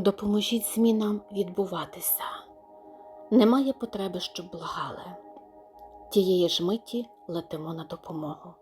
Допоможіть змінам відбуватися. Немає потреби, щоб благали. Тієї ж миті летимо на допомогу.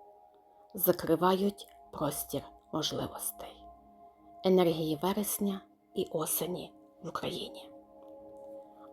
Закривають простір можливостей, енергії вересня і осені в Україні.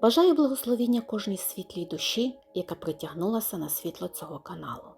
Бажаю благословіння кожній світлій душі, яка притягнулася на світло цього каналу.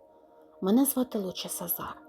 Мене звати Луча Сазар.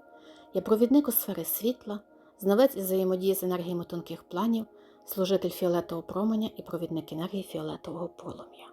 Я провідник у сфери світла, знавець із взаємодії з енергіями тонких планів, служитель фіолетового променя і провідник енергії фіолетового полум'я.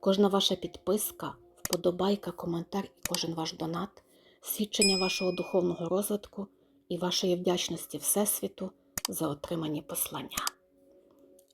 Кожна ваша підписка, вподобайка, коментар і кожен ваш донат свідчення вашого духовного розвитку і вашої вдячності Всесвіту за отримані послання.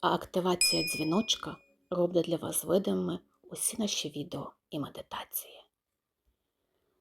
А активація дзвіночка робить для вас видимими усі наші відео і медитації.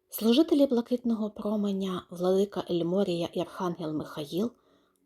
Служителі блакитного променя Владика Ельморія і Архангел Михаїл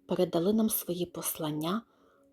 передали нам свої послання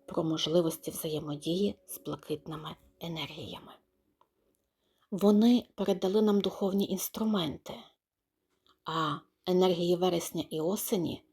про можливості взаємодії з блакитними енергіями. Вони передали нам духовні інструменти, а енергії вересня і осені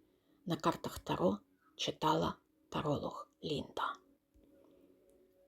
на картах Таро читала таролог Лінда.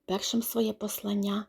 Першим своє послання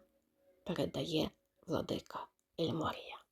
передає владика Ельморія.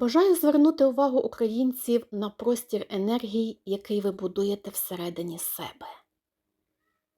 Бажаю звернути увагу українців на простір енергії, який ви будуєте всередині себе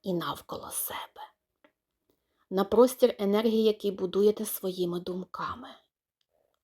і навколо себе, на простір енергії, який будуєте своїми думками,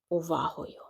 увагою.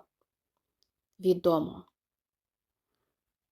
Відомо,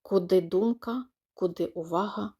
куди думка, куди увага,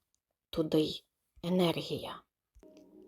туди й енергія.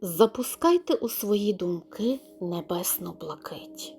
Запускайте у свої думки небесну блакить.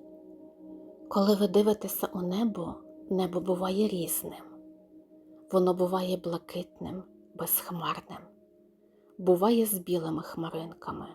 Коли ви дивитеся у небо, небо буває різним. Воно буває блакитним, безхмарним, буває з білими хмаринками,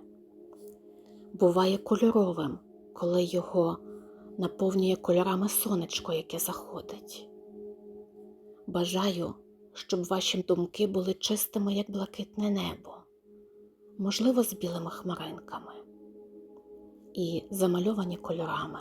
буває кольоровим, коли його наповнює кольорами сонечко, яке заходить. Бажаю, щоб ваші думки були чистими, як блакитне небо, можливо, з білими хмаринками. І замальовані кольорами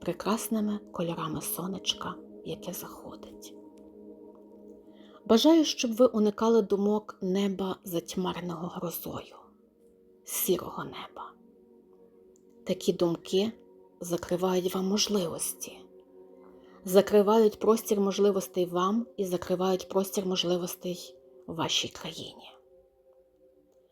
прекрасними кольорами сонечка, яке заходить. Бажаю, щоб ви уникали думок неба затьмареного грозою, сірого неба. Такі думки закривають вам можливості, закривають простір можливостей вам і закривають простір можливостей вашій країні.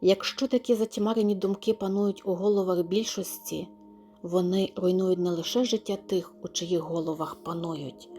Якщо такі затьмарені думки панують у головах більшості, вони руйнують не лише життя тих, у чиїх головах панують,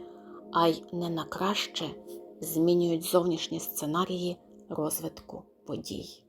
а й не на краще змінюють зовнішні сценарії розвитку подій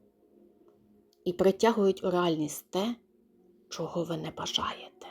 і притягують у реальність те, чого ви не бажаєте.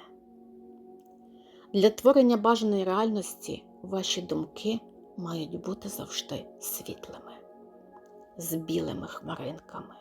Для творення бажаної реальності ваші думки мають бути завжди світлими, з білими хмаринками,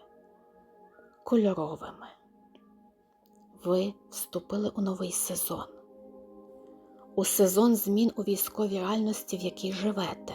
кольоровими ви вступили у новий сезон, у сезон змін у військовій реальності, в якій живете.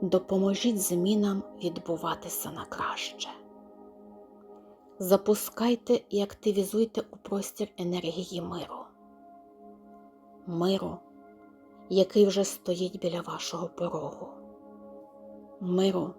Допоможіть змінам відбуватися на краще. Запускайте і активізуйте у простір енергії миру, миру, який вже стоїть біля вашого порогу, миру,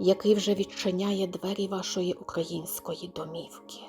який вже відчиняє двері вашої української домівки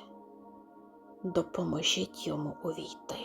допоможіть йому увійти.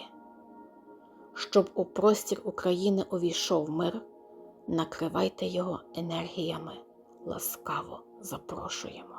Щоб у простір України увійшов мир, накривайте його енергіями, ласкаво запрошуємо.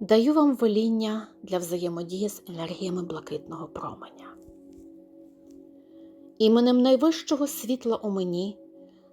Даю вам воління для взаємодії з енергіями блакитного променя. Іменем найвищого світла у мені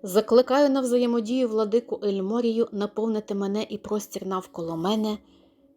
закликаю на взаємодію владику Ельморію наповнити мене і простір навколо мене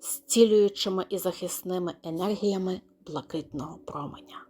зцілюючими і захисними енергіями блакитного променя.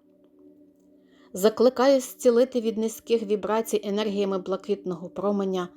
Закликаю зцілити від низьких вібрацій енергіями блакитного променя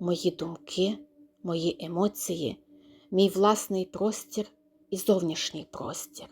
мої думки, мої емоції, мій власний простір і зовнішній простір.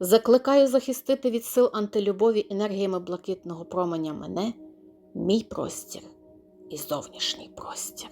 Закликаю захистити від сил антилюбові енергіями блакитного променя мене, мій простір і зовнішній простір.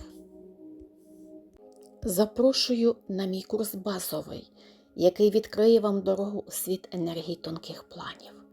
Запрошую на мій курс базовий, який відкриє вам дорогу у світ енергії тонких планів.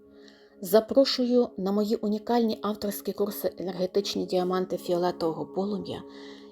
Запрошую на мої унікальні авторські курси енергетичні діаманти фіолетового полум'я,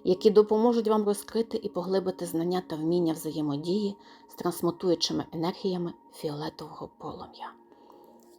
які допоможуть вам розкрити і поглибити знання та вміння взаємодії з трансмутуючими енергіями фіолетового полум'я.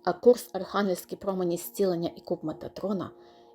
А курс Архангельські промені зцілення і куб Метатрона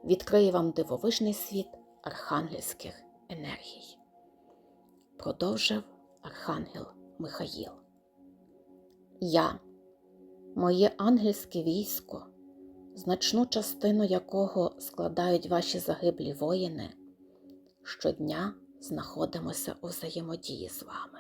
відкриє вам дивовижний світ архангельських енергій. Продовжив Архангел Михаїл. Я, моє ангельське військо, значну частину якого складають ваші загиблі воїни, щодня знаходимося у взаємодії з вами.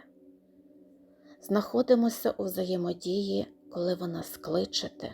Знаходимося у взаємодії, коли ви нас кличете,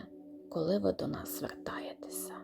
коли ви до нас звертаєтеся.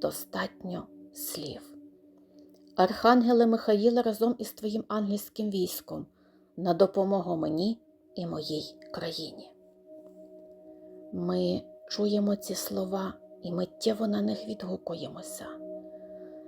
Достатньо слів. Архангеле Михаїле разом із твоїм ангельським військом на допомогу мені і моїй країні. Ми чуємо ці слова і миттєво на них відгукуємося.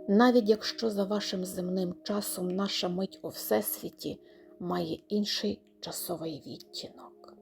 Навіть якщо за вашим земним часом наша мить у Всесвіті має інший часовий відтінок.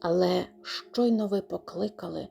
Але щойно ви покликали,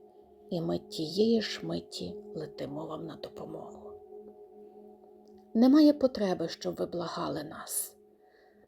і ми тієї ж миті летимо вам на допомогу. Немає потреби, щоб ви благали нас.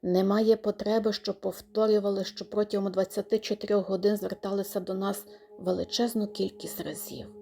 Немає потреби, щоб повторювали, що протягом 24 годин зверталися до нас величезну кількість разів.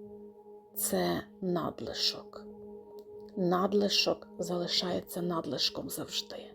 Це надлишок. Надлишок залишається надлишком завжди.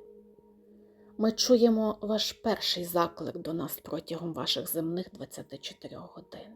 Ми чуємо ваш перший заклик до нас протягом ваших земних 24 годин.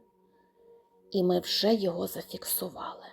І ми вже його зафіксували.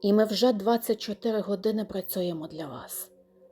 І ми вже 24 години працюємо для вас,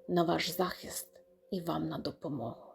на ваш захист і вам на допомогу.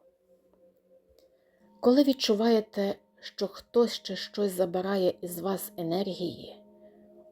Коли відчуваєте, що хтось чи щось забирає із вас енергії,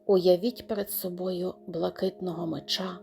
уявіть перед собою блакитного меча,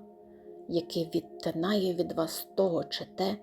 який відтинає від вас того чи те,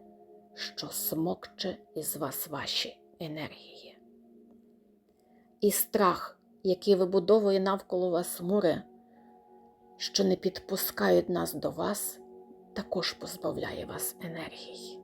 що смокче із вас ваші енергії. І страх, який вибудовує навколо вас мури, що не підпускають нас до вас, також позбавляє вас енергії.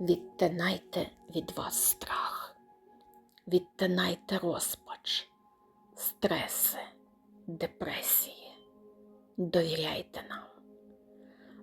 Відтинайте від вас страх, відтинайте розпач, стреси, депресії. Довіряйте нам.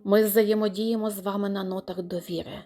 Ми взаємодіємо з вами на нотах довіри,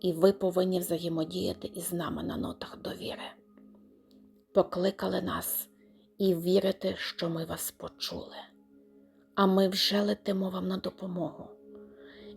і ви повинні взаємодіяти із нами на нотах довіри. Покликали нас і вірите, що ми вас почули. А ми вже летимо вам на допомогу.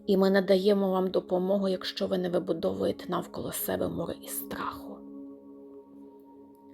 І ми надаємо вам допомогу, якщо ви не вибудовуєте навколо себе море із страху.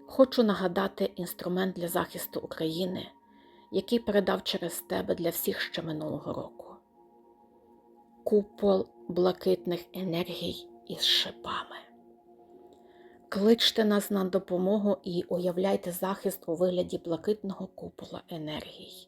Хочу нагадати інструмент для захисту України, який передав через тебе для всіх ще минулого року. Купол блакитних енергій із шипами. Кличте нас на допомогу і уявляйте захист у вигляді блакитного купола енергій,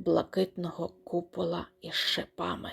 блакитного купола із шипами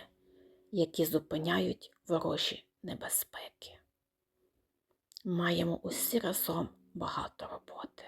які зупиняють ворожі небезпеки. Маємо усі разом багато роботи.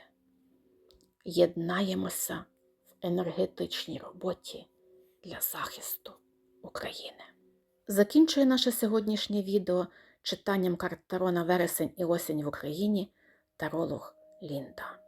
Єднаємося в енергетичній роботі для захисту України. Закінчує наше сьогоднішнє відео читанням карт Таро на вересень і осінь в Україні таролог Лінда.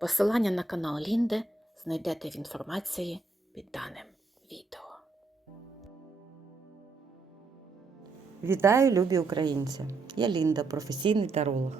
Посилання на канал Лінди знайдете в інформації під даним відео. Вітаю, любі українці! Я Лінда, професійний таролог.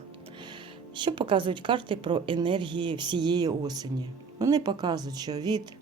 Що показують карти про енергії всієї осені? Вони показують, що від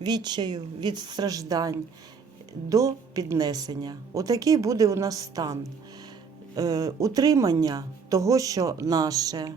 відчаю, від страждань до піднесення. Отакий буде у нас стан. Е, утримання того, що наше,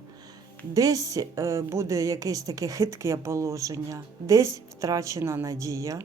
десь е, буде якесь таке хитке положення, десь втрачена надія.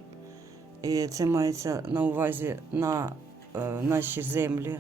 І це мається на увазі на е, наші землі.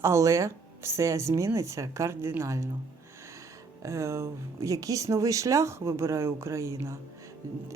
Але все зміниться кардинально. Е, Якийсь новий шлях вибирає Україна,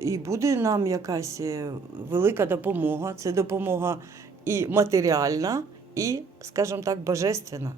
і буде нам якась е, велика допомога. Це допомога і матеріальна, і, скажімо так, божественна.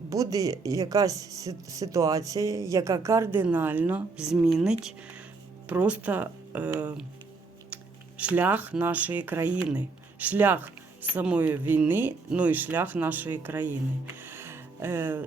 Буде якась ситуація, яка кардинально змінить просто е, шлях нашої країни, шлях самої війни, ну і шлях нашої країни. Е,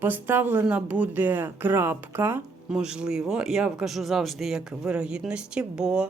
Поставлена буде крапка, можливо. Я кажу завжди як вирогідності, бо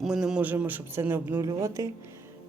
ми не можемо, щоб це не обнулювати.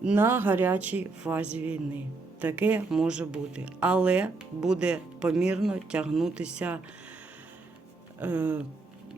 На гарячій фазі війни. Таке може бути. Але буде помірно тягнутися е,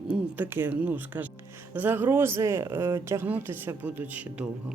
ну, таке, ну, скажімо, загрози е, тягнутися будуть ще довго.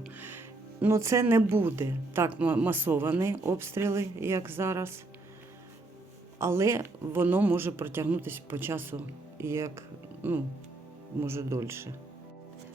Ну, це не буде так масовані обстріли, як зараз. Але воно може протягнутися по часу як, ну, може дольше.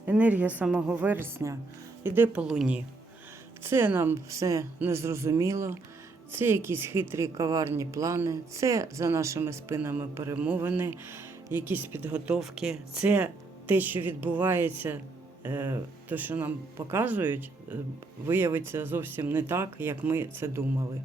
Енергія самого вересня йде по луні. Це нам все незрозуміло, це якісь хитрі коварні плани, це за нашими спинами перемовини, якісь підготовки, це те, що відбувається, те, що нам показують, е, виявиться зовсім не так, як ми це думали.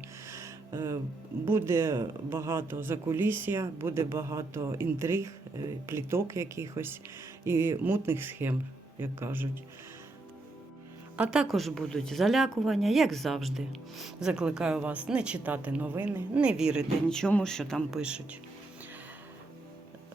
Е, Буде багато закулісся, буде багато інтриг, е, пліток якихось і мутних схем, як кажуть. А також будуть залякування, як завжди. Закликаю вас не читати новини, не вірити нічому, що там пишуть.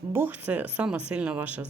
Бог це сама сильна ваша,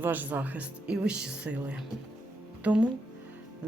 ваш захист і вищі сили. Тому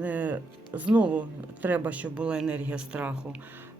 е, знову треба, щоб була енергія страху.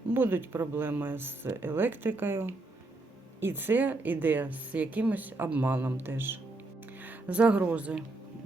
Будуть проблеми з електрикою, і це йде з якимось обманом теж. Загрози,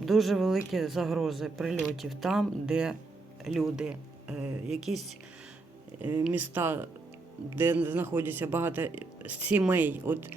дуже великі загрози прильотів там, де люди, е, якісь е, міста, де знаходяться багато сімей. От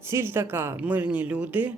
ціль така: мирні люди,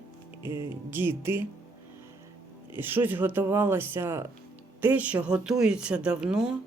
е, діти. Щось готувалося, те, що готується давно,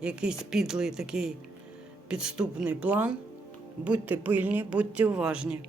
якийсь підлий такий підступний план. Будьте пильні, будьте уважні.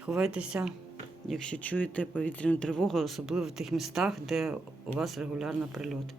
Ховайтеся, якщо чуєте повітряну тривогу, особливо в тих містах, де у вас регулярно прильот.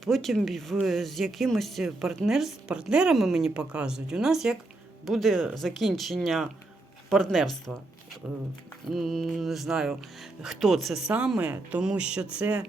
Потім в, з якимось партнер, партнерами мені показують, у нас як буде закінчення партнерства. Е, Не знаю, хто це саме, тому що це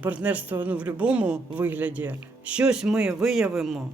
партнерство ну, в будь-якому вигляді. Щось ми виявимо,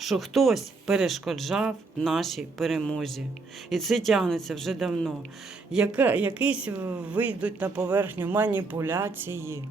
що хтось перешкоджав нашій перемозі. І це тягнеться вже давно. Яка, якісь вийдуть на поверхню маніпуляції.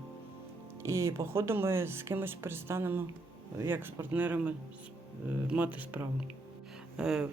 І, походу, ми з кимось перестанемо, як з партнерами, е, мати справу. Е,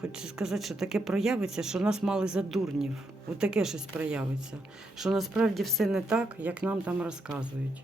Хочу сказати, що таке проявиться, що нас мали за дурнів. От таке щось проявиться. Що насправді все не так, як нам там розказують.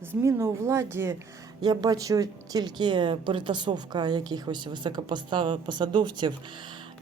Зміну у владі я бачу тільки перетасовка якихось високопосадовців,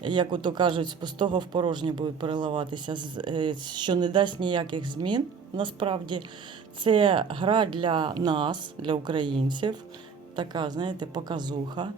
як ото кажуть, з пустого в порожнє будуть переливатися, е, що не дасть ніяких змін насправді. Це гра для нас, для українців, така, знаєте, показуха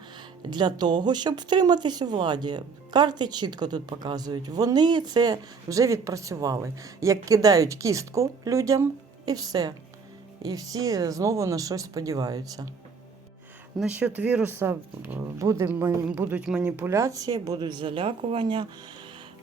для того, щоб втриматись у владі. Карти чітко тут показують. Вони це вже відпрацювали. Як кидають кістку людям, і все. І всі знову на щось сподіваються. Насчет віруса буде, будуть маніпуляції, будуть залякування.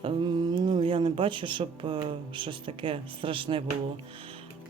Ем, Ну, я не бачу, щоб е, щось таке страшне було.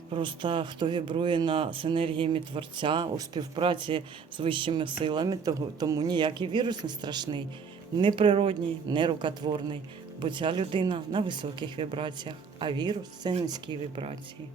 Просто хто вібрує на синергіями Творця у співпраці з вищими силами, тому ніякий вірус не страшний, не природній, не рукотворний, бо ця людина на високих вібраціях, а вірус це низькі вібрації.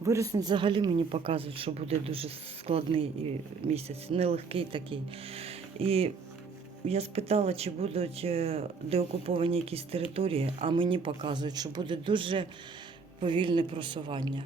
Вересень взагалі мені показують, що буде дуже складний місяць, нелегкий такий. І я спитала, чи будуть е, деокуповані якісь території, а мені показують, що буде дуже повільне просування.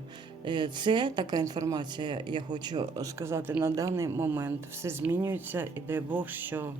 Е, Це така інформація, я хочу сказати на даний момент. Все змінюється і дай Бог, що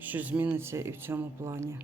щось зміниться і в цьому плані.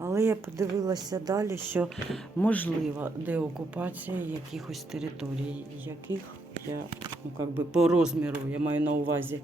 Але я подивилася далі, що можлива деокупація якихось територій, яких я ну, как би, по розміру, я маю на увазі,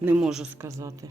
не можу сказати.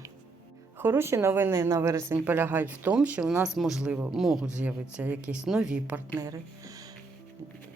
Хороші новини на вересень полягають в тому, що у нас можливо можуть з'явитися якісь нові партнери.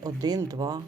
Один, два.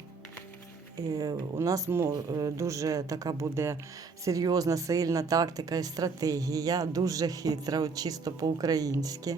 У нас е, дуже така буде серйозна, сильна тактика і стратегія, дуже хитра, чисто по-українськи.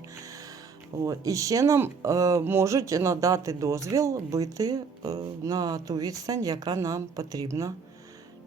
І ще нам е, можуть надати дозвіл бити е, на ту відстань, яка нам потрібна.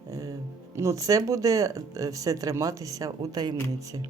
Е, ну, це буде все триматися у таємниці.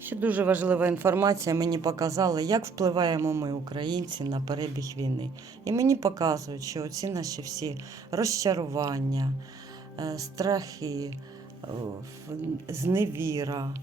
Ще дуже важлива інформація мені показала, як впливаємо ми, українці, на перебіг війни. І мені показують, що ці наші всі розчарування, страхи, зневіра.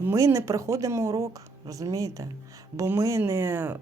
Ми не проходимо урок, розумієте? Бо ми не е,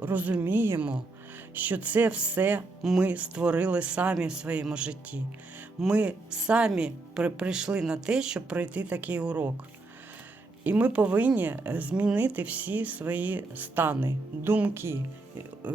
розуміємо, що це все ми створили самі в своєму житті. Ми самі при- прийшли на те, щоб пройти такий урок. І ми повинні е, змінити всі свої стани, думки, е,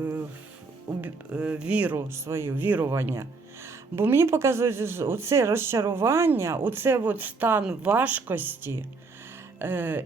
віру свою, вірування. Бо мені показують оце розчарування, оце от стан важкості,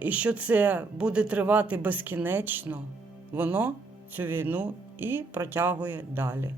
і що це буде тривати безкінечно, воно цю війну і протягує далі.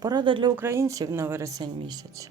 Порада для українців на вересень місяць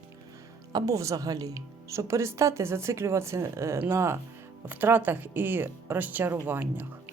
або взагалі, щоб перестати зациклюватися е, на втратах і розчаруваннях.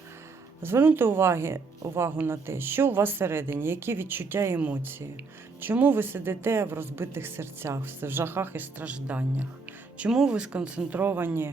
Звернути уваги, увагу на те, що у вас всередині, які відчуття і емоції, чому ви сидите в розбитих серцях, в жахах і стражданнях, чому ви сконцентровані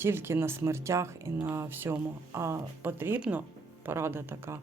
тільки на смертях і на всьому, а потрібно, порада така,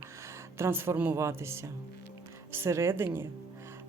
трансформуватися всередині,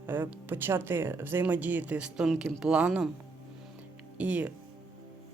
е, почати взаємодіяти з тонким планом і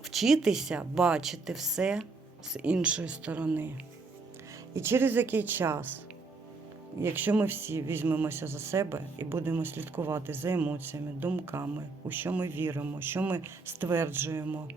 вчитися бачити все з іншої сторони. І через який час, якщо ми всі візьмемося за себе і будемо слідкувати за емоціями, думками, у що ми віримо, що ми стверджуємо,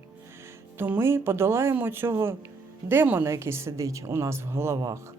то ми подолаємо цього демона, який сидить у нас в головах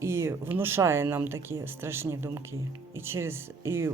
і внушає нам такі страшні думки. І через, і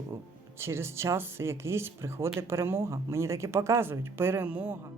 через час якийсь приходить перемога. Мені так і показують перемога.